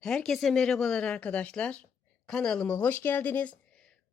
Herkese merhabalar arkadaşlar. Kanalıma hoş geldiniz.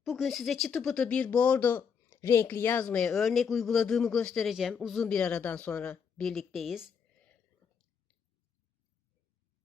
Bugün size çıtı pıtı bir bordo renkli yazmaya örnek uyguladığımı göstereceğim. Uzun bir aradan sonra birlikteyiz.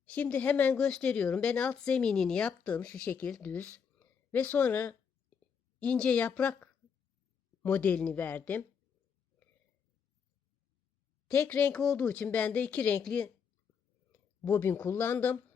Şimdi hemen gösteriyorum. Ben alt zeminini yaptım şu şekil düz. Ve sonra ince yaprak modelini verdim. Tek renk olduğu için ben de iki renkli bobin kullandım.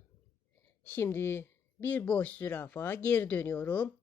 Şimdi bir boş zürafa geri dönüyorum.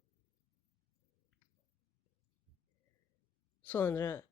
Sonra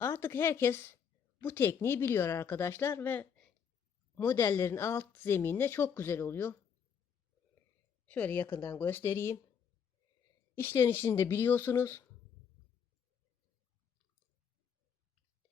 artık herkes bu tekniği biliyor arkadaşlar ve modellerin alt zeminine çok güzel oluyor. Şöyle yakından göstereyim. İşlenişini de biliyorsunuz.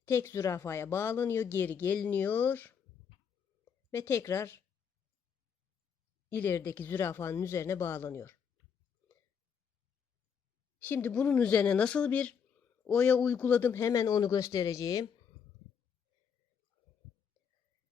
Tek zürafaya bağlanıyor, geri geliniyor ve tekrar ilerideki zürafanın üzerine bağlanıyor. Şimdi bunun üzerine nasıl bir oya uyguladım hemen onu göstereceğim.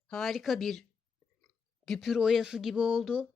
Harika bir güpür oyası gibi oldu.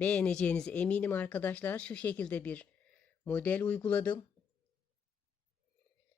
Beğeneceğinize eminim arkadaşlar. Şu şekilde bir model uyguladım.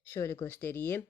Şöyle göstereyim.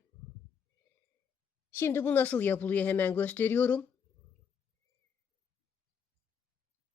Şimdi bu nasıl yapılıyor hemen gösteriyorum.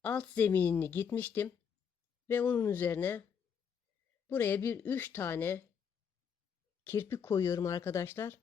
Alt zeminini gitmiştim ve onun üzerine buraya bir üç tane kirpik koyuyorum arkadaşlar.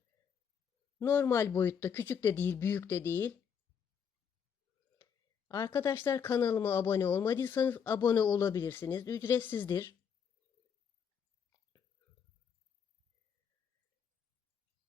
Normal boyutta küçük de değil büyük de değil. Arkadaşlar kanalıma abone olmadıysanız abone olabilirsiniz. Ücretsizdir.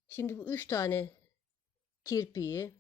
Şimdi bu üç tane kirpiği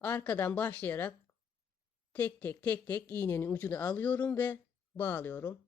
arkadan başlayarak tek tek tek tek iğnenin ucunu alıyorum ve bağlıyorum.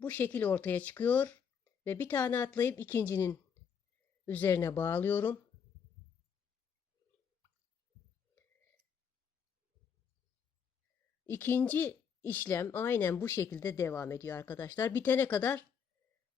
Bu şekil ortaya çıkıyor ve bir tane atlayıp ikincinin üzerine bağlıyorum. İkinci işlem aynen bu şekilde devam ediyor arkadaşlar. Bitene kadar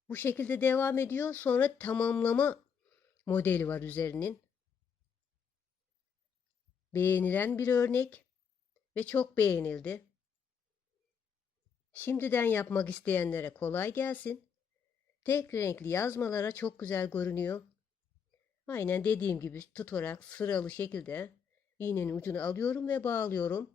bu şekilde devam ediyor. Sonra tamamlama modeli var üzerinin. Beğenilen bir örnek ve çok beğenildi. Şimdiden yapmak isteyenlere kolay gelsin. Tek renkli yazmalara çok güzel görünüyor. Aynen dediğim gibi tutarak sıralı şekilde iğnenin ucunu alıyorum ve bağlıyorum.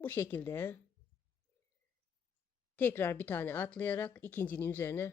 Bu şekilde tekrar bir tane atlayarak ikincinin üzerine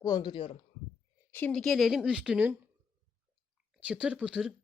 konduruyorum. Şimdi gelelim üstünün çıtır pıtır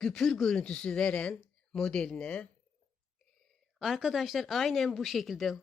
güpür görüntüsü veren modeline. Arkadaşlar aynen bu şekilde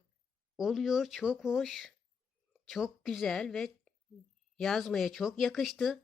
oluyor. Çok hoş. Çok güzel ve yazmaya çok yakıştı.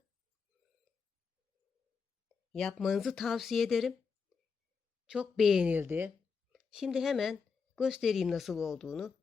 Yapmanızı tavsiye ederim. Çok beğenildi. Şimdi hemen göstereyim nasıl olduğunu.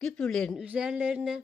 Güpürlerin üzerlerine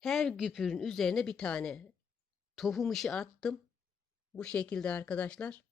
her güpürün üzerine bir tane tohum işi attım. Bu şekilde arkadaşlar.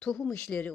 Tohum işleri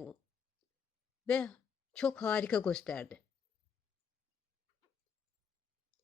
ve çok harika gösterdi.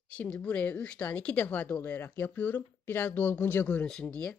Şimdi buraya 3 tane 2 defa dolayarak yapıyorum. Biraz dolgunca görünsün diye.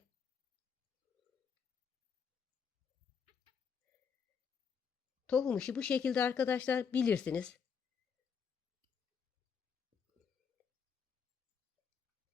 Tohum işi bu şekilde arkadaşlar bilirsiniz.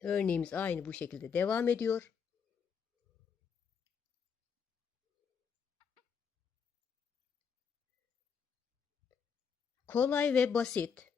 Örneğimiz aynı bu şekilde devam ediyor. Kolay ve basit.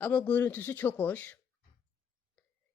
Ama görüntüsü çok hoş.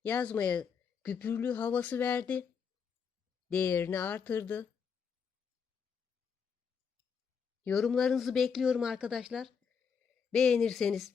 Yazmaya güpürlü havası verdi. Değerini artırdı. Yorumlarınızı bekliyorum arkadaşlar. Beğenirseniz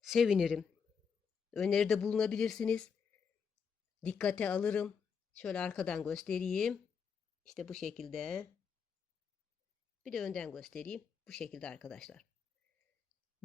sevinirim. Öneride bulunabilirsiniz. Dikkate alırım. Şöyle arkadan göstereyim. İşte bu şekilde. Bir de önden göstereyim. Bu şekilde arkadaşlar.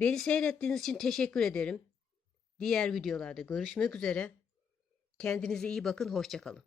Beni seyrettiğiniz için teşekkür ederim. Diğer videolarda görüşmek üzere. Kendinize iyi bakın. Hoşçakalın.